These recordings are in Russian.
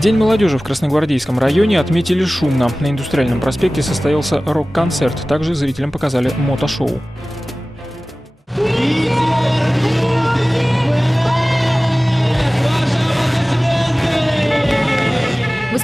День молодежи в Красногвардейском районе отметили шумно. На Индустриальном проспекте состоялся рок-концерт. Также зрителям показали мотошоу.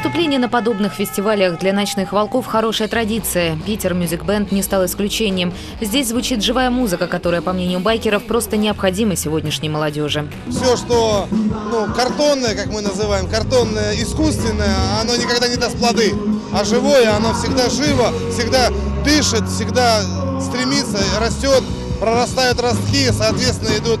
Выступление на подобных фестивалях для ночных волков – хорошая традиция. Питер Мюзик Бенд не стал исключением. Здесь звучит живая музыка, которая, по мнению байкеров, просто необходима сегодняшней молодежи. Все, что ну, картонное, как мы называем, картонное, искусственное, оно никогда не даст плоды. А живое, оно всегда живо, всегда дышит, всегда стремится, растет прорастают ростки, соответственно, идут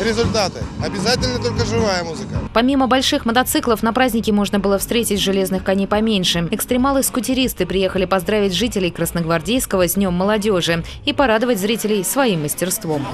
результаты. Обязательно только живая музыка. Помимо больших мотоциклов, на празднике можно было встретить железных коней поменьше. Экстремалы-скутеристы приехали поздравить жителей Красногвардейского с Днем молодежи и порадовать зрителей своим мастерством.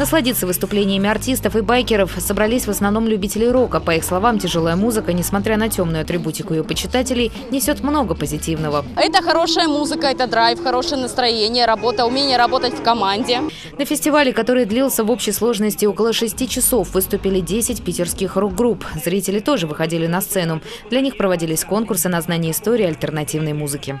Насладиться выступлениями артистов и байкеров собрались в основном любители рока. По их словам, тяжелая музыка, несмотря на темную атрибутику ее почитателей, несет много позитивного. Это хорошая музыка, это драйв, хорошее настроение, работа, умение работать в команде. На фестивале, который длился в общей сложности около шести часов, выступили 10 питерских рок-групп. Зрители тоже выходили на сцену. Для них проводились конкурсы на знание истории альтернативной музыки.